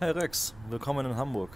Hey Rex, willkommen in Hamburg.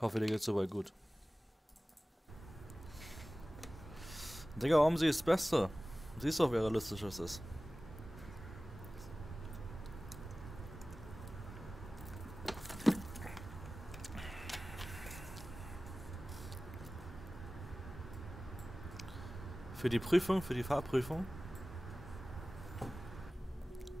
Hoffe, dir geht's soweit gut. Digga, sie ist das Beste? Siehst doch, wie realistisch es ist. Für die Prüfung, für die Fahrprüfung?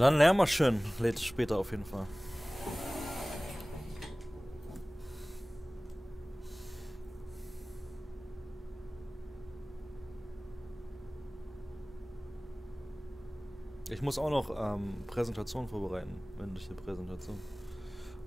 Dann lernen wir schön. Lädt später auf jeden Fall. Ich muss auch noch ähm, Präsentation vorbereiten, die Präsentation.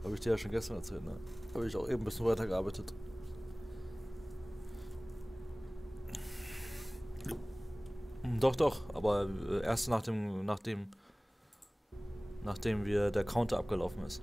Habe ich dir ja schon gestern erzählt, ne? Habe ich auch eben ein bisschen weitergearbeitet. Doch, doch, aber äh, erst nach dem, nach dem nachdem wir der Counter abgelaufen ist.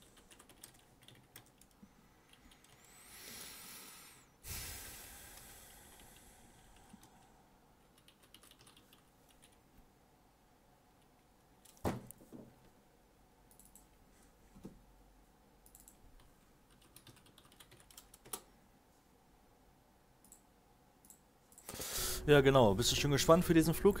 Ja, genau. Bist du schon gespannt für diesen Flug?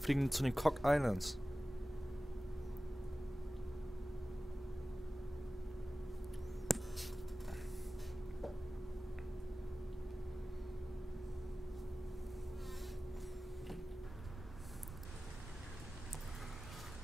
Fliegen zu den Cock Islands.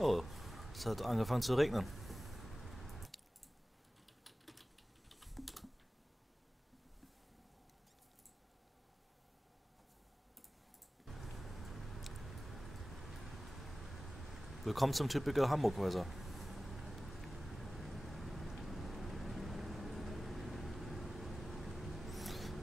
Oh, es hat angefangen zu regnen. Willkommen zum Typical Hamburg Weather.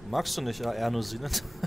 Magst du nicht Aernosinen?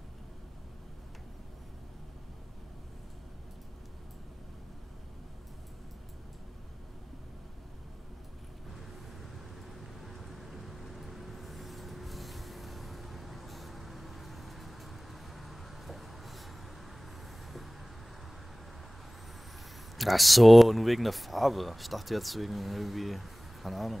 Ach so, nur wegen der Farbe. Ich dachte jetzt wegen irgendwie, keine Ahnung.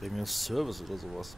Wegen des Service oder sowas.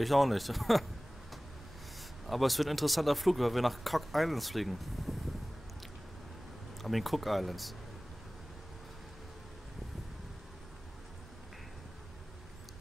Ich auch nicht. Aber es wird ein interessanter Flug, weil wir nach Cook Islands fliegen. I mean Cook Islands.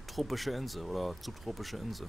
Tropische Insel oder subtropische Insel.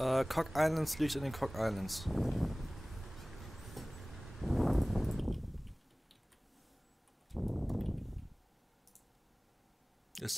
Äh, Cock Islands liegt in den Cock Islands.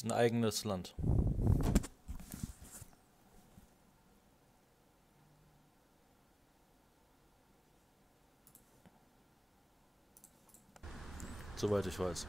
Ein eigenes Land. Soweit ich weiß.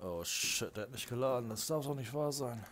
Oh shit, der hat nicht geladen. Das darf doch nicht wahr sein.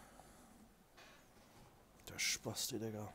Der Spasti, Digga.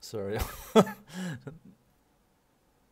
Sorry.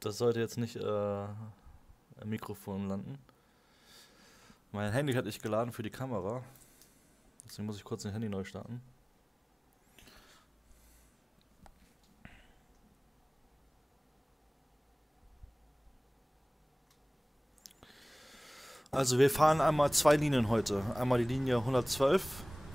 das sollte jetzt nicht äh, im Mikrofon landen. Mein Handy hat nicht geladen für die Kamera. Deswegen muss ich kurz ein Handy neu starten. Also wir fahren einmal zwei Linien heute. Einmal die Linie 112,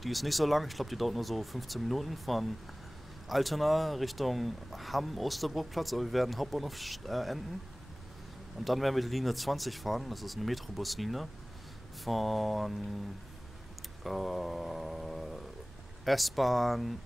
die ist nicht so lang, ich glaube die dauert nur so 15 Minuten von Altena Richtung Hamm-Osterbruckplatz, aber wir werden Hauptbahnhof äh, enden. Und dann werden wir die Linie 20 fahren, das ist eine Metrobuslinie von äh, S-Bahn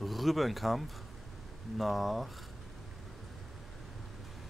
Rübenkamp nach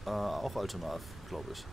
äh, auch Altena, glaube ich.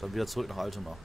Dann wieder zurück nach Altena.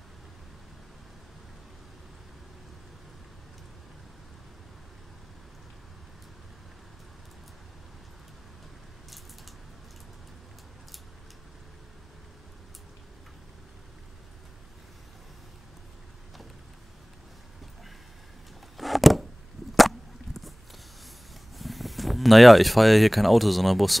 Naja, ich fahre ja hier kein Auto, sondern Bus.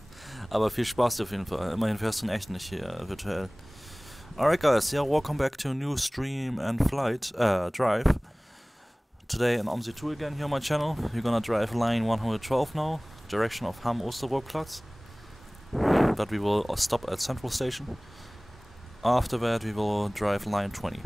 Aber viel Spaß dir auf jeden Fall. Immerhin fährst du in echt nicht hier äh, virtuell. Alright guys, yeah, welcome back to a new stream and flight, uh, drive. Today in OMSI 2 again here on my channel. You're gonna drive line 112 now, direction of Hamm Osterburgplatz. But we will uh, stop at Central Station. After that we will drive line 20.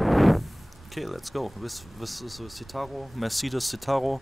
Okay, let's go. This, this is Citaro, Mercedes Citaro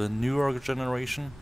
the newer generation.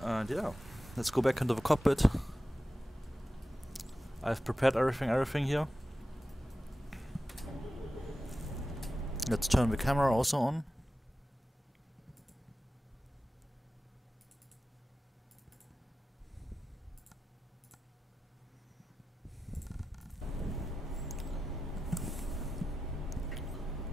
And yeah, let's go back into the cockpit. I've prepared everything, everything here. Let's turn the camera also on.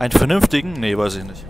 Einen vernünftigen? Nee, weiß ich nicht.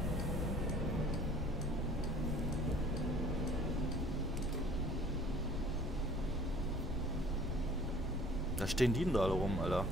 Da stehen die denn da alle rum, Alter.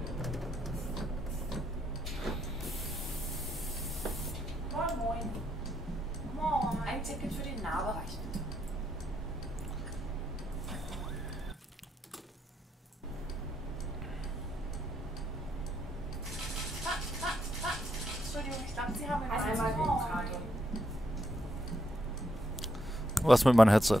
Was mit meinem Headset?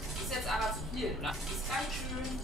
Ist jetzt aber zu viel, oder? Ist ganz schön.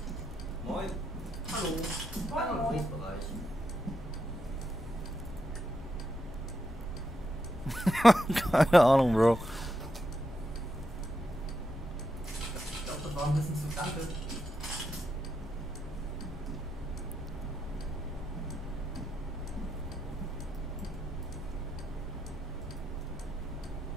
Moin. Hallo. Hallo. Moin, moin. Bereich. Keine Ahnung, Bro. Ich glaube, das war ein bisschen zu knackig.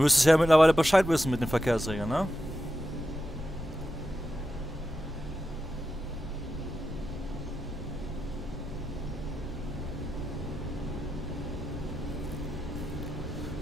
Du müsstest ja mittlerweile Bescheid wissen mit den Verkehrsregeln, ne?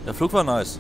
Der Flug war nice.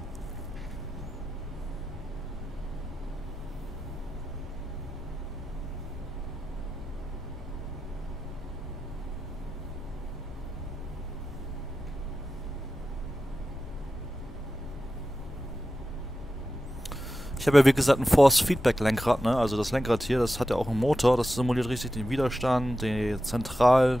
Habe ja wie gesagt ein Force Feedback Lenkrad, ne? Also das Lenkrad hier, das hat ja auch einen Motor, das simuliert richtig den Widerstand, die Zentral,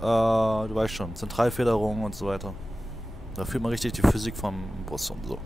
äh, du weißt schon, Zentralfederung und so weiter. Da fühlt man richtig die Physik vom Bus und so.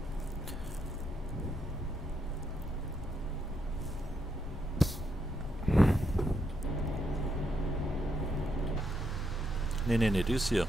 Nee, nee, nee, die ist hier.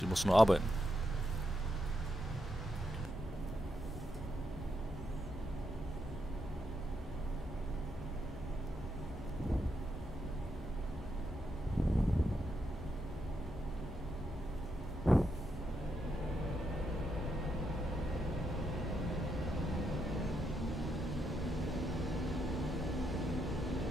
Die muss nur arbeiten.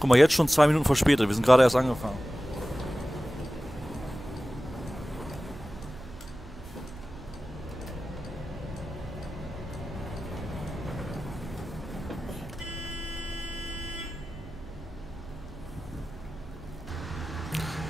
Guck mal, jetzt schon zwei Minuten verspätet. Wir sind gerade erst angefangen.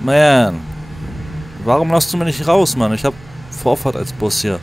Man. Warum lässt du mich nicht raus, Mann? Ich hab Vorfahrt als Bus hier.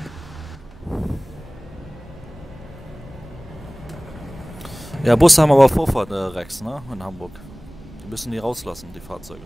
Ja, Busse haben aber Vorfahrt, äh, Rex, ne? In Hamburg. Die müssen die rauslassen, die Fahrzeuge.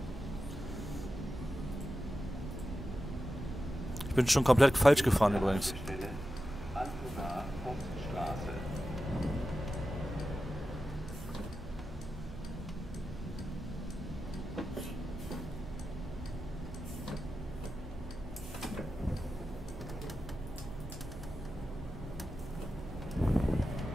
Ich bin schon komplett falsch gefahren übrigens.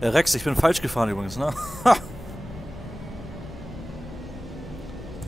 Äh, Rex, ich bin falsch gefahren übrigens, ne?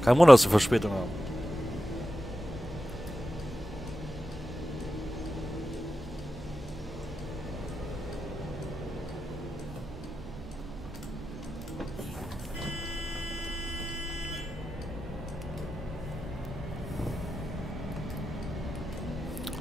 Kein Wunder, dass wir Verspätung haben.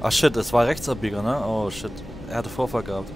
Ach shit, es war Rechtsabbieger, ne? Oh shit, er hatte Vorfahrt gehabt.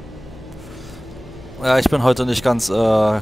Ja, ich bin heute nicht ganz, äh...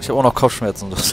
Ich habe auch noch Kopfschmerzen. so,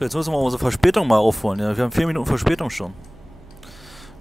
jetzt müssen wir unsere Verspätung mal aufholen. Ja, wir haben vier Minuten Verspätung schon.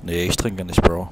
Nee, ich trinke nicht, Bro.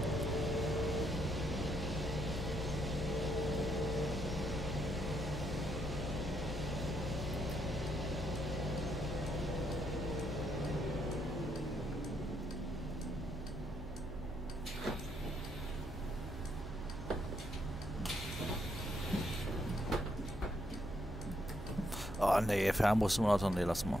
Nee, Fernbus-Simulator, nee, lass mal.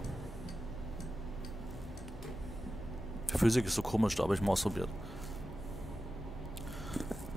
Die Physik ist so komisch, da habe ich mal ausprobiert.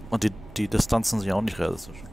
Und die, die Distanzen sind ja auch nicht realistisch.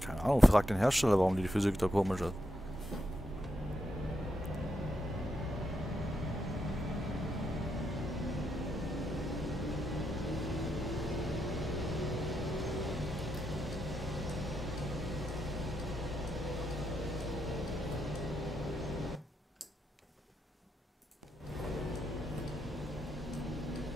Keine Ahnung, frag den Hersteller, warum die Physik da komisch ist.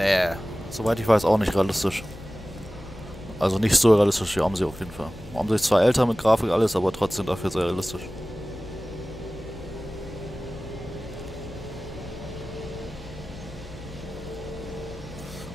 Nee, soweit ich weiß auch nicht realistisch. Also nicht so realistisch wie Amsi auf jeden Fall. Amsi ist zwar älter mit Grafik alles, aber trotzdem dafür sehr realistisch.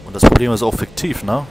Und das Problem ist auch fiktiv, ne?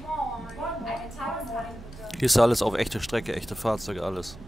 Moin. Eine Tageskarte bitte. Hier ist alles auf echte Strecke, echte Fahrzeuge, alles.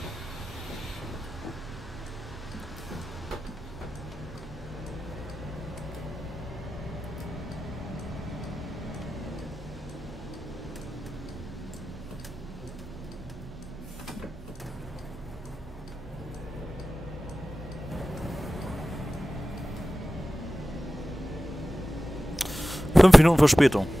5 Minuten Verspätung.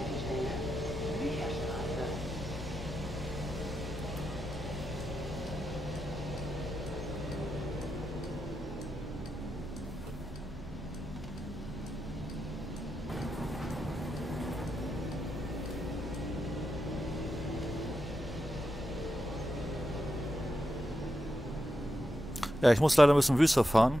Ja, ich muss leider ein bisschen Wüster fahren,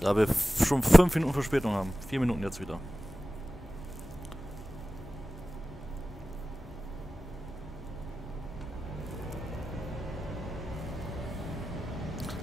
da wir schon fünf Minuten Verspätung haben. Vier Minuten jetzt wieder.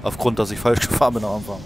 Aufgrund, dass ich falsch gefahren bin am Anfang.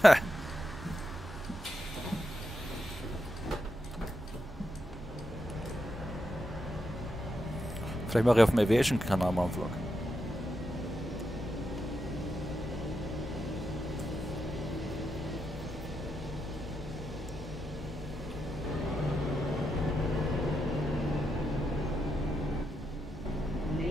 Tja. Vielleicht mache ich auf dem Aviation-Kanal mal einen Vlog.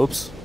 Nächste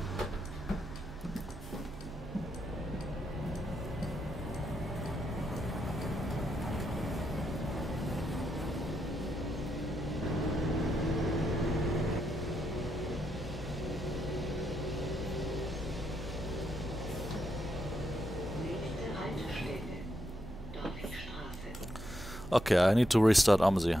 Okay, I need to restart AMSI.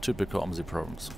Typical AMSI problems.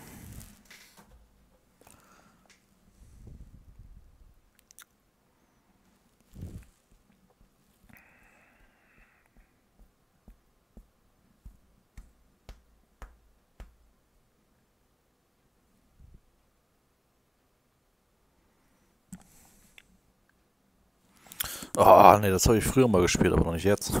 Oh, nee, das habe ich früher mal gespielt, aber noch nicht jetzt.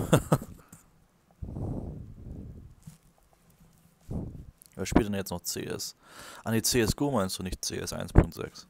Wer spielt denn jetzt noch CS? Ah, nee, CSGO meinst du nicht CS 1.6?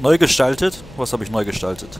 Neu gestaltet? Was habe ich neu gestaltet?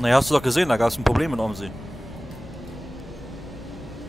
Naja, hast du doch gesehen, da gab es ein Problem in Omsi.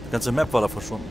Die ganze Map war da verschwunden.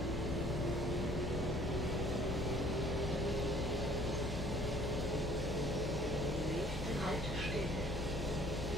Nächste Haltestelle.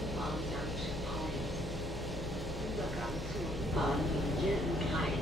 U-Bahn-Land Freund. Übergang zur U-Bahn-Linie U3.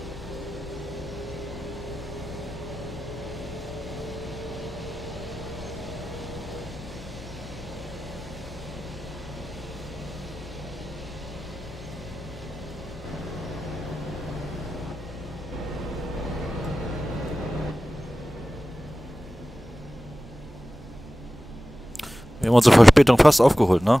Wir haben unsere Verspätung fast aufgeholt, ne?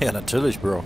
Ja, natürlich, Bro.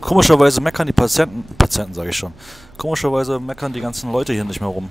Komischerweise meckern die Patienten, Patienten sage ich schon. Komischerweise meckern die ganzen Leute hier nicht mehr rum.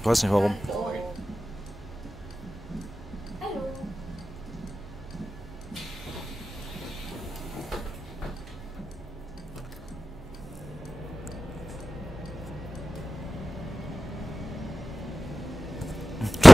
Ich weiß nicht warum. Hallo.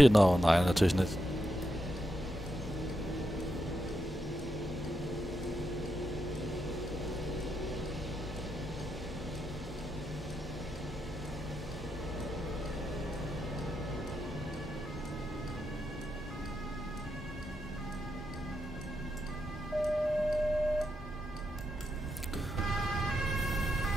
Hallo. Genau, nein, natürlich nicht.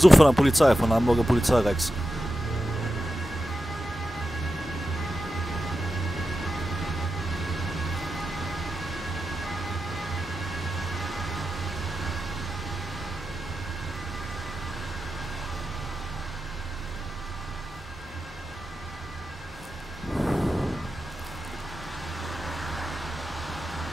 Gesucht von der Polizei, von der Hamburger Polizei.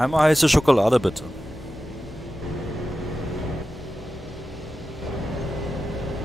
Einmal heiße Schokolade bitte.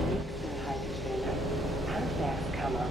Nächste Haltestelle, Handwerkskammer.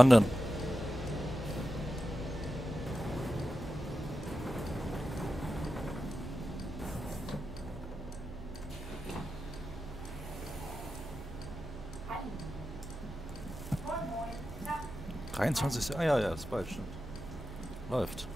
Wann denn? 23. Ah ja, ja, ist bald, stimmt. Läuft.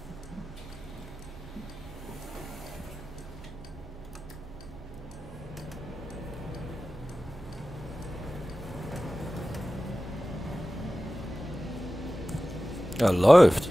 Ja, läuft.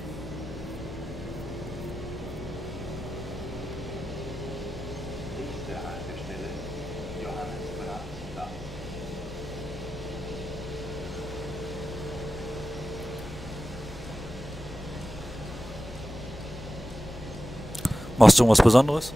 Machst du irgendwas Besonderes?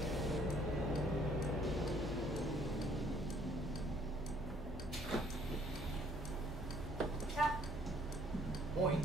Moin.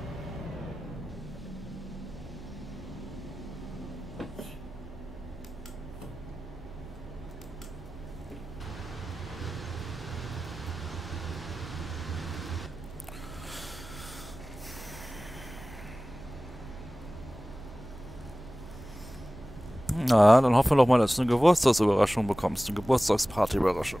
Wir doch mal, dass du eine Geburtstagsüberraschung bekommst. Eine Geburtstagsparty-Überraschung.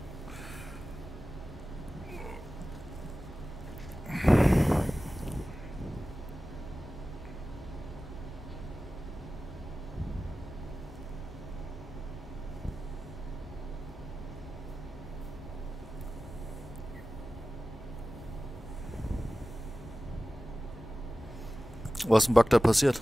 Was ist denn Bagdad passiert?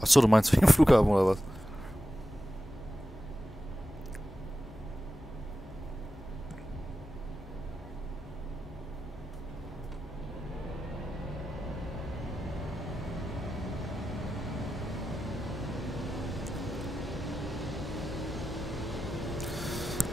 Achso, du meinst wegen Flughafen oder was?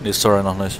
Nee, sorry, noch nicht.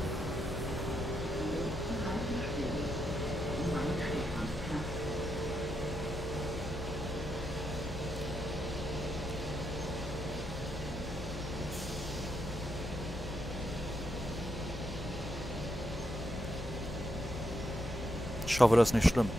Ich hoffe, das ist nicht schlimm.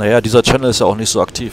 Naja, dieser Channel ist ja auch nicht so aktiv.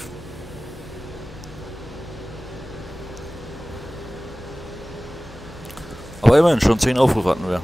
Aber immerhin, schon 10 Aufrufe hatten wir.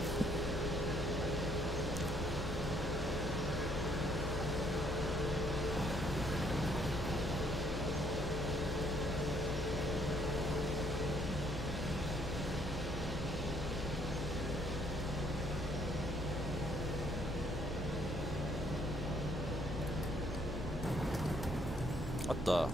What the?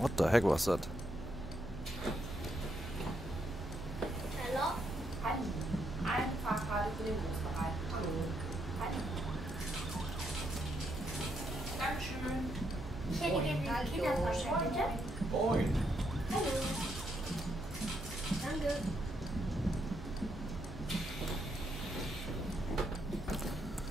What the heck was that? Hallo? Hallo. Eine Fahrkarte für den Bus bereit. Hallo. Hallo. Dankeschön. Ich hätte gerne den Kinderfahrschein, bitte. Moin. Hallo. Danke.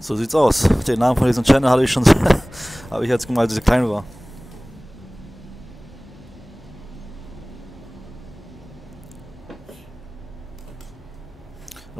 So sieht's aus. Den Namen von diesem Channel hatte ich schon, habe ich jetzt gemalt, als ich klein war.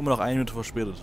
Immer noch eine Minute verspätet.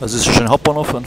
Das ist schon Hauptbahnhof in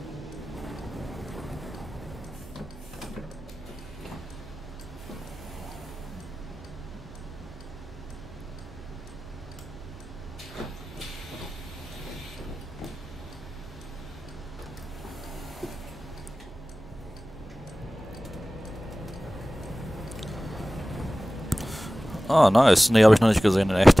Ah, nice. Nee, habe ich noch nicht gesehen in echt.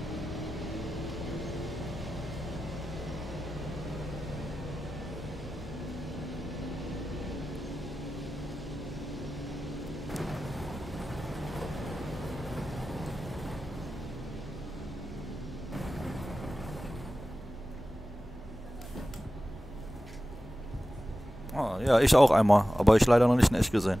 Ah, ja, ich auch einmal, aber ich leider noch nicht in echt gesehen.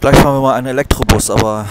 Gleich fahren wir mal einen Elektrobus, aber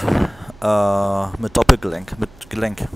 äh, mit Doppelgelenk, mit Gelenk.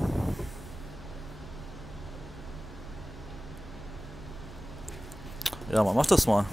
Ja, man macht das mal.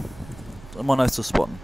Immer nice zu spotten.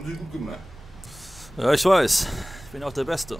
Haben Sie gut gemacht. Ja, ich weiß. Ich bin auch der Beste.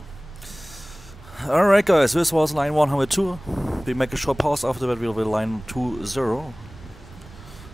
Alright guys, this was line 102. We make a short pause after that we'll be line 20.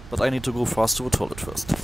But I need to go fast to the toilet first.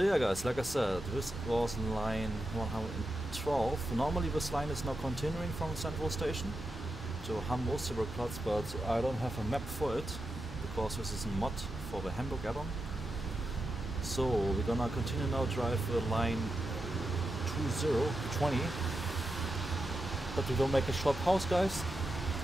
So yeah guys, like I said, this was line 112. Normally this line is now continuing from Central Station to Hamburg Silberplatz, but I don't have a map for it because this is a mod for the Hamburg add-on. So we're gonna continue now drive the line 2020. But we will make a short pause guys,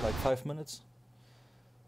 like 5 minutes.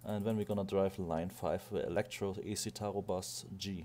And then we're gonna drive line 5, the Electro AC Taro Bus G.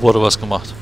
wurde was gemacht?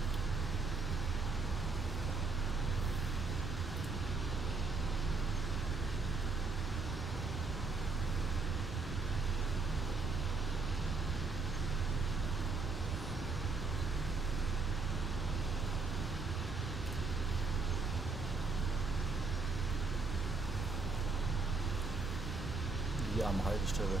Die am Haltestelle.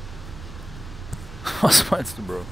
Was meinst du, Bro?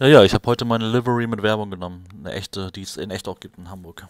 Ja, ja, ich habe heute meine Livery mit Werbung genommen. Eine echte, die es in echt auch gibt in Hamburg.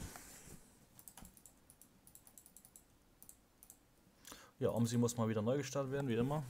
Ja, Omsi muss mal wieder neu gestartet werden, wie immer.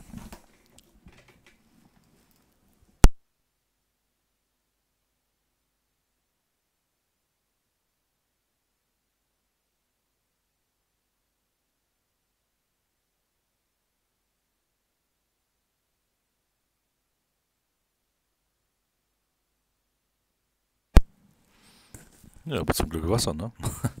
Ja, aber zum Glück Wasser, ne?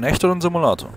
Ein echt oder ein Simulator?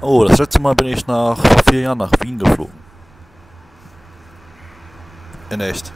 Oh, das letzte Mal bin ich nach vier Jahren nach Wien geflogen. In echt.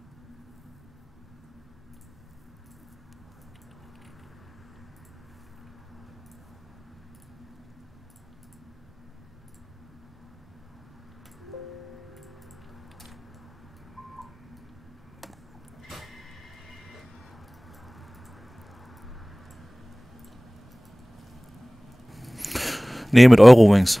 Nee, mit Eurowings.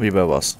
Wie bei was?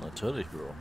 Natürlich, Bro.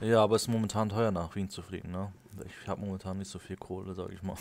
Ja, aber es ist momentan teuer nach Wien zu fliegen, ne? Ich habe momentan nicht so viel Kohle, sag ich mal.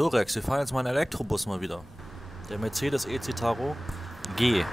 So Rex, wir fahren jetzt mal einen Elektrobus mal wieder. Der Mercedes E-Citaro G.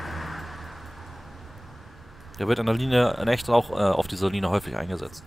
Der wird in der Linie, in echt auch äh, auf dieser Linie häufig eingesetzt.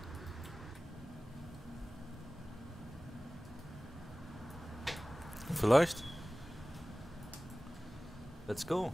Vielleicht? Let's go.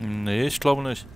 Nee, ich glaube nicht.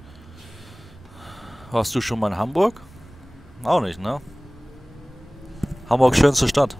Warst du schon mal in Hamburg? Auch nicht, ne? Hamburg schönste Stadt.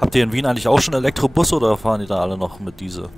Habt ihr in Wien eigentlich auch schon Elektrobusse oder fahren die da alle noch mit diese?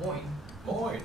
Moin. Moin.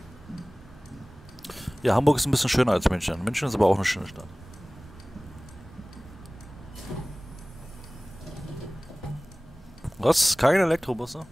Ja, Hamburg ist ein bisschen schöner als München. München ist aber auch eine schöne Stadt. Was? Keine Elektrobusse?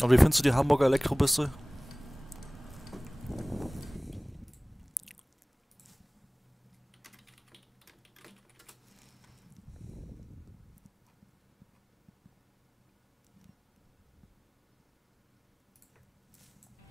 Und wie findest du die Hamburger Elektrobusse?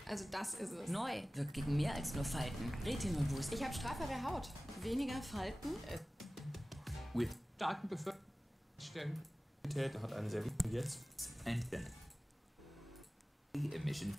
Also das ist es. Neu wirkt gegen mehr als nur Falten. Retinol-Boost. Ich habe straffere Haut. Weniger Falten. Äh, With Datenbeförderung hat einen sehr wichtigen jetzt. Enten. Emission,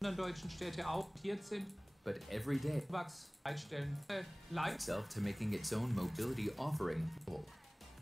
anderen deutschen Städte auch hier sind. but every day Wachs einstellen. Äh, Light. itself to making its own mobility offering.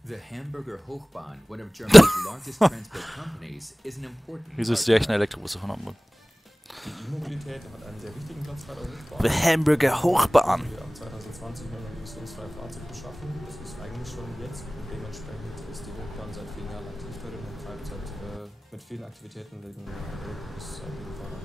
The Hamburger Hochbahn, one of Germany's largest transport companies, is an important Wieso ist die echt of eine Elektrobusse von Hamburg? Die E-Mobilität hat einen sehr wichtigen Platz bei der Hochbahn. The Hamburger Hochbahn. Wir ab 2020 nur noch emissionsfreie Fahrzeuge beschaffen. Das ist eigentlich schon jetzt. Und dementsprechend ist die Hochbahn seit vielen Jahren aktiv dort und treibt seit, äh, mit vielen Aktivitäten den Elektrobus äh, gegen Fahrer.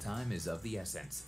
time is of the essence.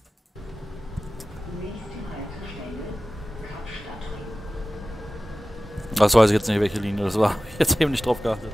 Das weiß ich jetzt nicht, welche Linie das war. Jetzt eben nicht drauf geachtet.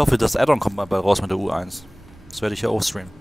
Ich hoffe, das Add-on kommt mal bald raus mit der U1. Das werde ich ja auch streamen.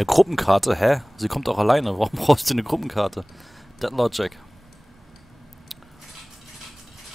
Eine Gruppenkarte? Hä? Sie kommt auch alleine. Warum brauchst du eine Gruppenkarte? Dead Logic.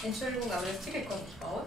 Entschuldigung, aber das Ticket kommt nicht raus.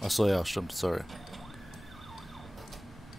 Achso, ja, stimmt. Sorry.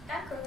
Danke.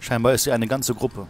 Scheinbar ist sie eine ganze Gruppe.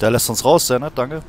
Der lässt uns raus, nett, danke.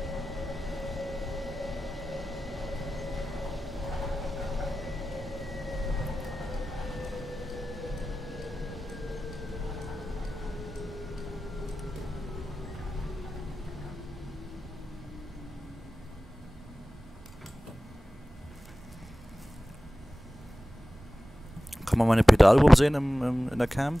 Überhaupt sehen im, im, in der Cam?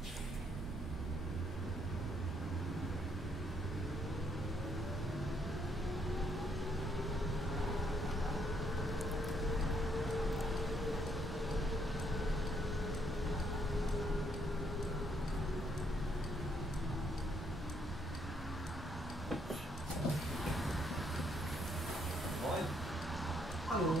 Hallo,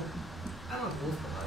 einmal Großbereich.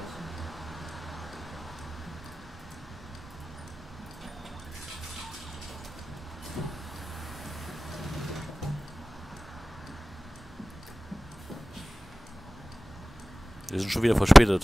Wir sind schon wieder verspätet.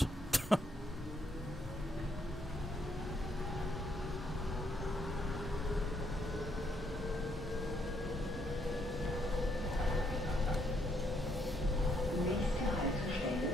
Nächste Haltestelle,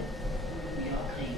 New York Ring.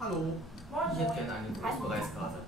Hallo, ich hätte gerne eine Großbereichskarte.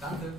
Danke.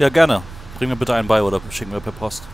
Ja, gerne. Bring mir bitte einen bei oder schicken wir per Post.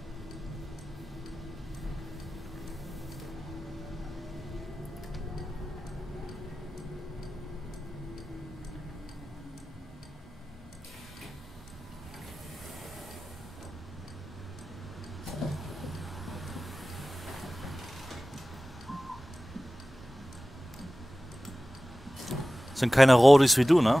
Sind keine Roadies wie du, ne?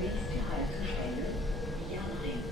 Nächste Haltestelle, Janring.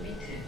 Mitte.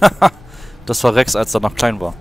das war Rex, als er noch klein war.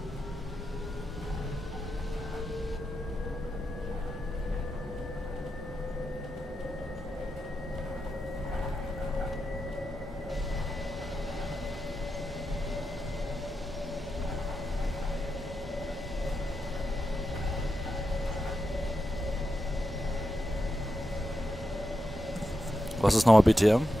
Was ist nochmal BTM?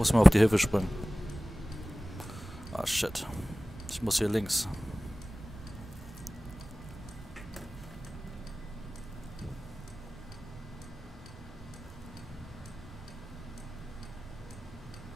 Muss man auf die Hilfe springen. Ah, shit. Ich muss hier links.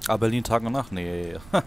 Ah, Berlin Tag und Nacht? Nee.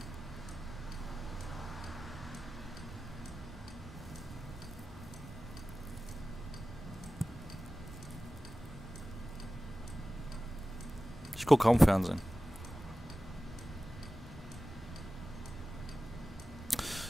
Ich gucke kaum Fernsehen.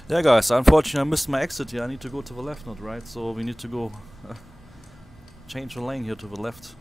Yeah, guys, unfortunately I missed my exit here. I need to go to the left, not right. So we need to go uh, change the lane here to the left.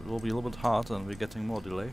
It will be a little bit hard and we're getting more delay.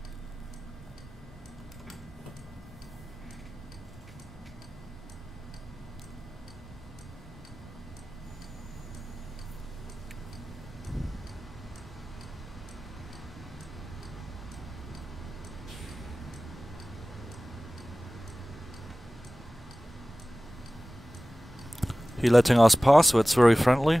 He letting us pass, so it's very friendly.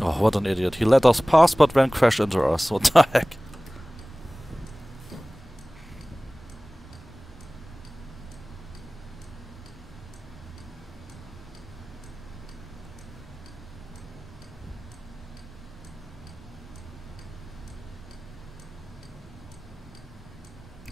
Oh, what an idiot. He let us pass, but then crashed into us. What the heck?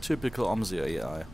Typical OMSI AI.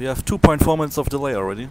We have 2.4 minutes of delay already.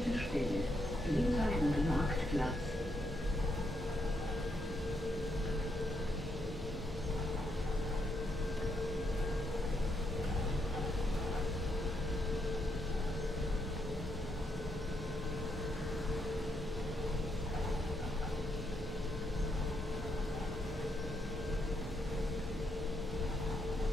Haltestelle. Linkerhude Marktplatz.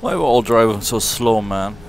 Why were all driving so slow, man?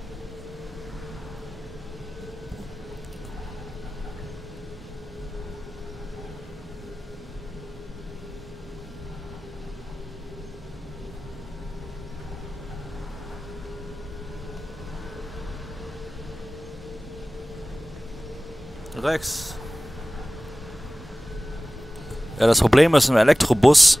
Ja, das Problem ist im Elektrobus,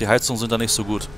die Heizungen sind da nicht so gut.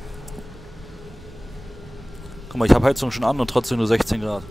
Guck mal, ich habe Heizung schon an und trotzdem nur 16 Grad.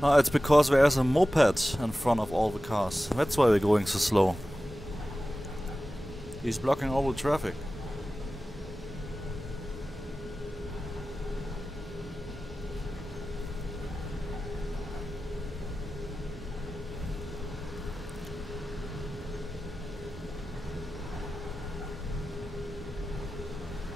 Ah, it's because there's a moped in front of all the cars. That's why we're going so slow. He's blocking all the traffic.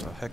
The heck?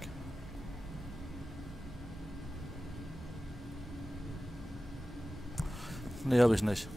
Nee, habe ich nicht.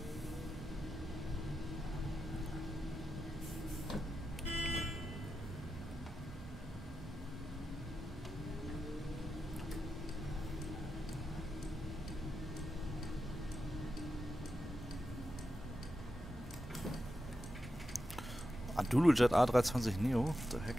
Andulujet A320 Neo? What the heck?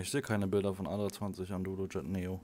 Ich sehe keine Bilder von A320 Andulujet Neo.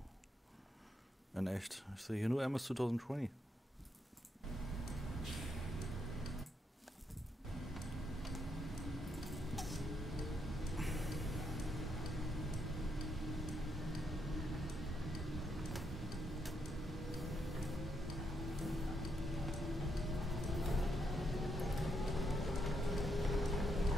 In echt. Ich sehe hier nur MS 2020.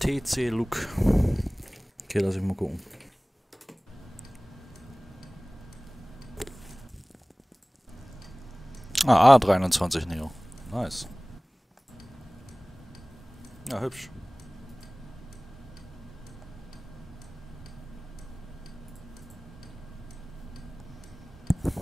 TC Look. Okay, lass ich mal gucken. Ah, A23 Neo. Nice. Ja, hübsch.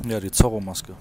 Ja, die Zorro-Maske.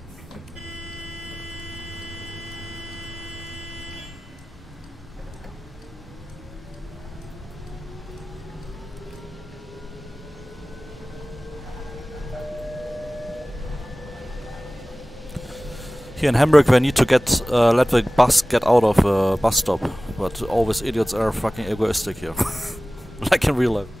Here in Hamburg, we need to get uh, let the bus get out of a bus stop, but always idiots are fucking egoistic here, like in real life.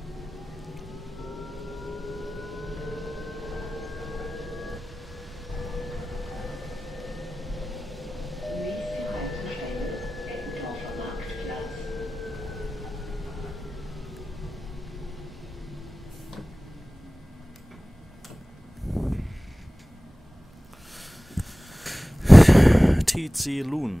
Loon.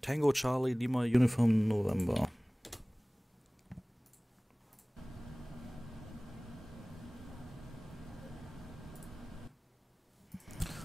Tango Charlie Lima Uniform November.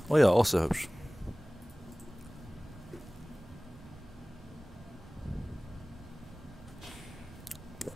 Oh ja, auch sehr hübsch.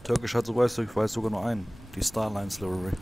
Türkisch hat, so weiß ich weiß sogar nur einen. Die Starlines Livery.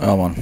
Ja, Mann.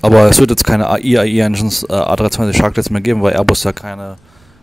Aber es wird jetzt keine AI-Engines äh, A320 Sharklets mehr geben, weil Airbus ja keine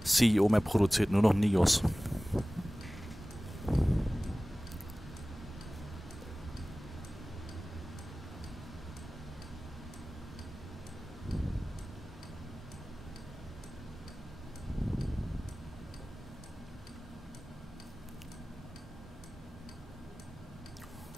CEO mehr produziert, nur noch Nios.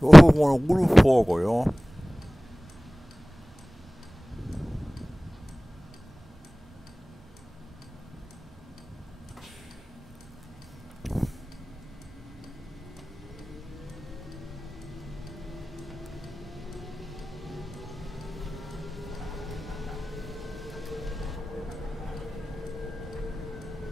Oh, eine gute Frage, ja.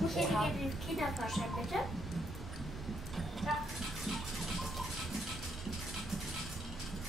Okay, wir gehen den Kinderfahrschein bitte. Ja.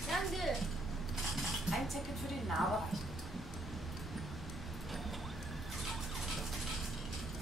Danke. Ein Ticket für den Nahbereich.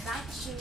Dankeschön.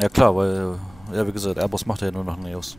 Ja klar, weil, ja wie gesagt, Airbus macht ja nur noch Neos.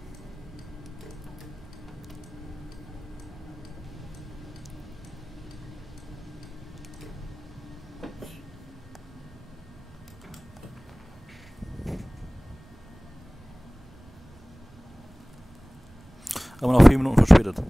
Aber noch vier Minuten verspätet.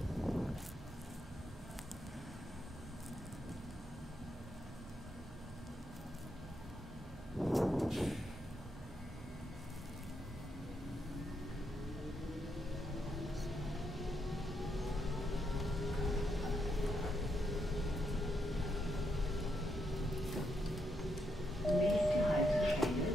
Nächste Haltestelle,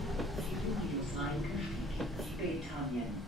Julius Reinke, Späthamien.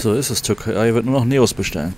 So ist es, Türkei wird nur noch Neos bestellen.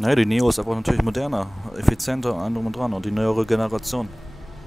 Naja, die Neo ist aber natürlich moderner, effizienter und drum und dran und die neuere Generation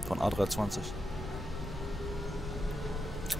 von A320.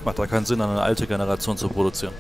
Macht da keinen Sinn, eine alte Generation zu produzieren.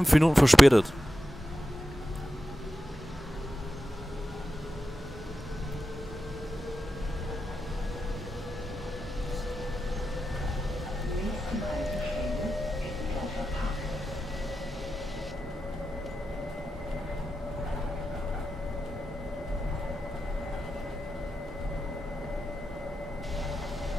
Fünf Minuten verspätet.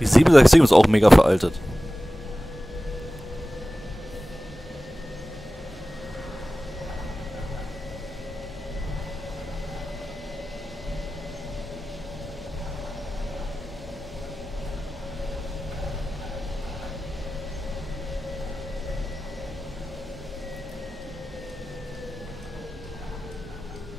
Die 767 ist auch mega veraltet.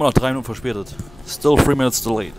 Immer noch drei Minuten verspätet. Still three minutes delayed.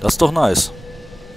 Das ist doch nice.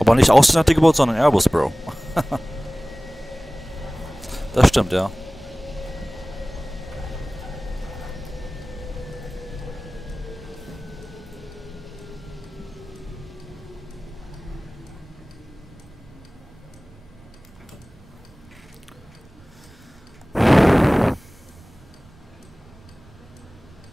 Aber nicht Austin hat die gebaut, sondern Airbus, Bro. das stimmt, ja.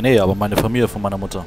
Nee, aber meine Familie von meiner Mutter.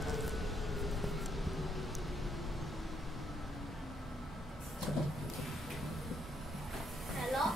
Hallo?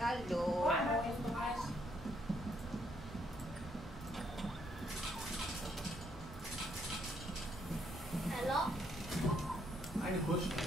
Hallo. Hallo? Eine Kurzstrecke.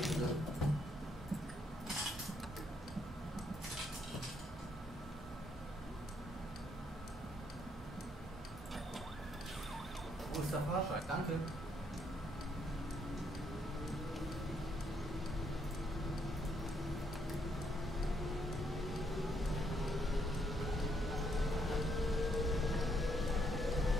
Wo ist der Fahrschein? Danke.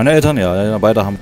Meine Eltern, ja, beide Hamburg.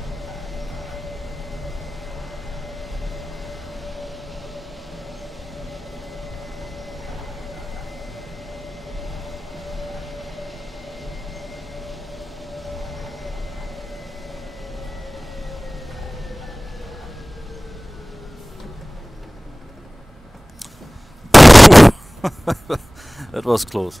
that was close.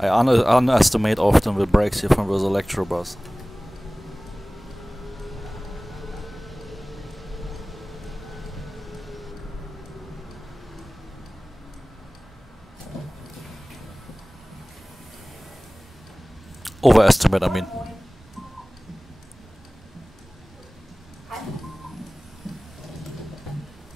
I un underestimate often the brakes here from those electrobus. Overestimate, I mean.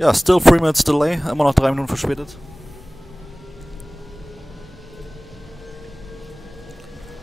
Ja, still 3 minutes delay, immer noch 3 Minuten verspätet.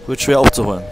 Wird schwer aufzuholen.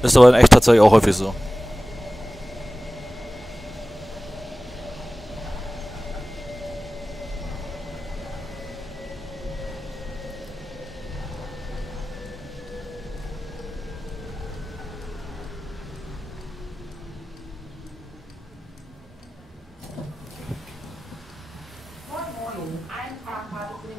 Ist aber in echt tatsächlich auch häufig so.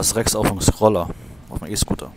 Ist Rex auf dem Scroller. Auf dem E-Scooter.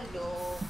Hallo.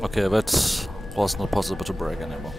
Okay, that was not possible to break anymore.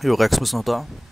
Gjorde Expressen noe da?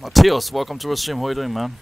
Mateos, welcome to the stream. How are you doing, man?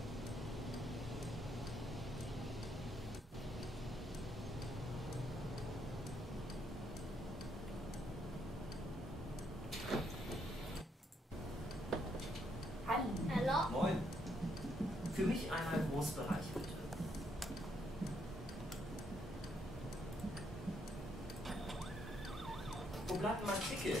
Ticket?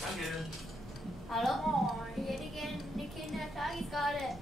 Danke. Hallo? Ich hätte gerne eine Kindertageskarte.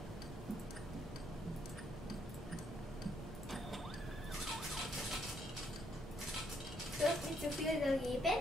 Dürft nicht zu viel gegeben?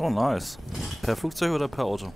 Oh, nice. Per Flugzeug oder per Auto?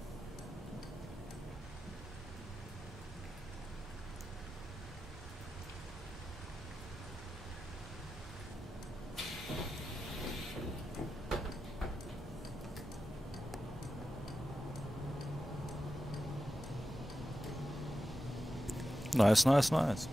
Nice, nice, nice.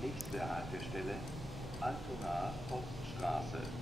Nächste Haltestelle Altona Poststraße.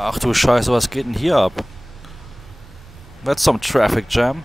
Ach du Scheiße, was geht denn hier ab? That's some traffic jam.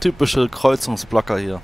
Typische Kreuzungsblocker hier.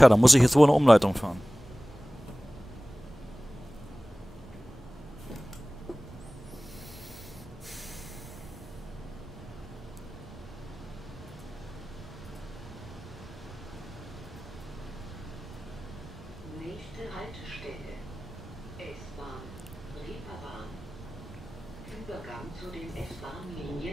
Tja, da muss ich jetzt wohl eine Umleitung fahren.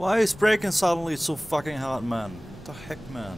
Why is braking suddenly so fucking hard, man? What the heck, man?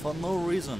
For no reason.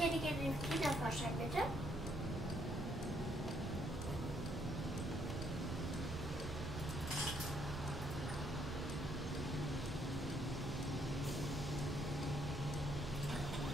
Gerne den Kinderfahrschein, bitte.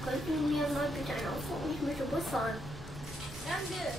Könnten Sie mir mal bitte einen aufrufen? Ich möchte Bus fahren. Danke.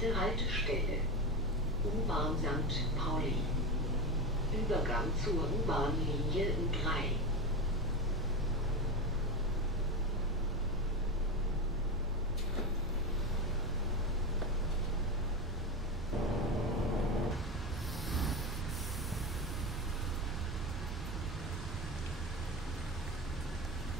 Nächste Haltestelle. U-Bahn St. Pauli. Übergang zur U-Bahn-Linie U3.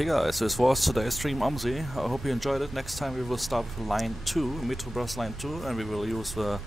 Okay guys, this was today's stream Omzi. I hope you enjoyed it. Next time we will start with line 2, Metrobus line 2, and we will use the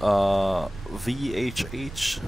uh, VHH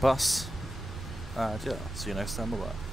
bus. And yeah, see you next time, bye bye.